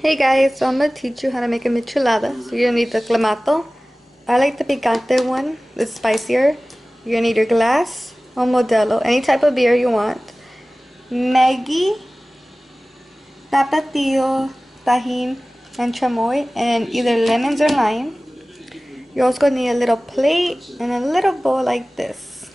Hey guys, so I'm going to teach you how to make a michelada. So you're going to need the clamato. I like the picante one, it's spicier. You're going to need your glass or modelo, any type of beer you want. Maggi, tapatio, Tajín, and chamoy, and either lemons or lime. You're also going to need a little plate and a little bowl like this.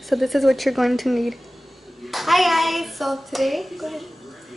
So this is what you're going to need. Hi guys, so today, go ahead.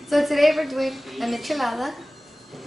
So today we're doing a michelada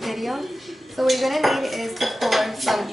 video. So what you're gonna need is to pour some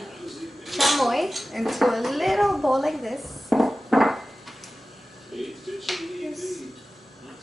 chamoy into a little bowl like this.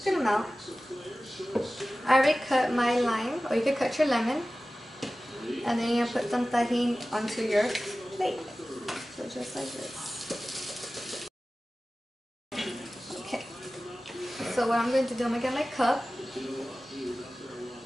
Amount. I already cut my lime, or you could cut your lemon. And then you put some Tajín onto your plate. So just like this. So what I'm going to do, I'm going to get my cup.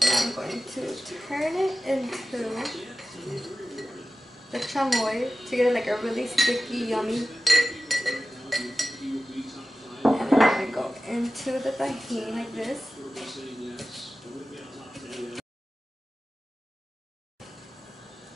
I'm going to turn it into the chamoy to get it like a really sticky, yummy. And then I'm going to go into the Tajín like this.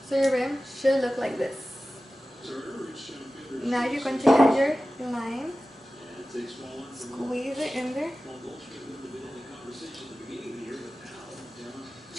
So your rim should look like this. Now you're going to get your lime, squeeze it in there.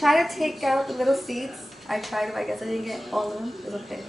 Try to take out the little seeds. I tried, but I guess I didn't get all of them. It's okay.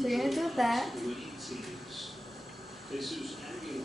So you're going to do that.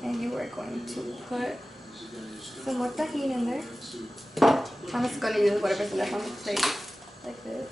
And you are going to put some more Tajín in there. I'm just going to use whatever's left on the plate. Like this.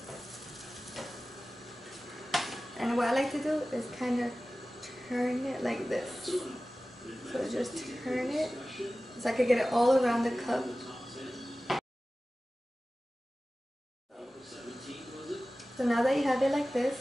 And what I like to do is kind of turn it like this. So just turn it so I could get it all around the cup. So now that you have it like this,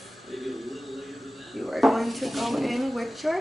you are going to go in with your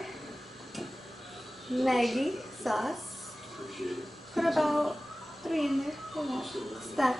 Maggi sauce. Put about three in there, stack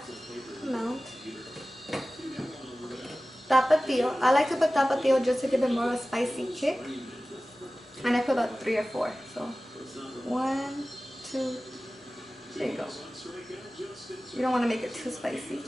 amount. Tapatio. I like to put tapatio just to give it more of a spicy kick. And I put about three or four. So one, two, there you go. You don't want to make it too spicy.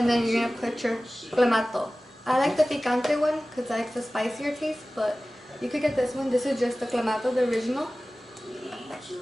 And then you're going to put your clamato. I like the picante one because I like the spicier taste, but you could get this one. This is just the clamato, the original.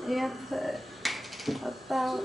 To put about,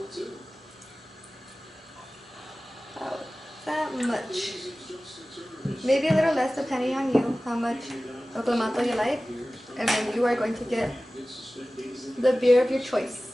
about that much. Maybe a little less depending on you, how much clamato you like. And then you are going to get the beer of your choice.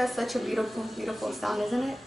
That's such a beautiful, beautiful sound, isn't it?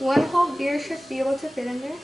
One whole beer should be able to fit in there.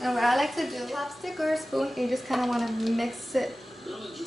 And what I like to do, a chopstick or a spoon, you just kind of want to mix it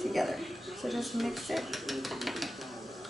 together. So just mix it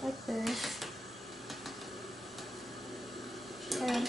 like this.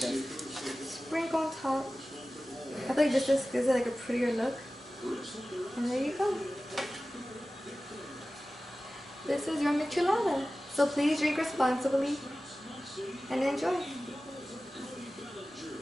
And sprinkle on top. I feel like this just gives it like a prettier look. And there you go. This is your michelada. So please drink responsibly and enjoy.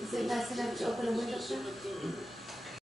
Is it nice enough to open a window, sir?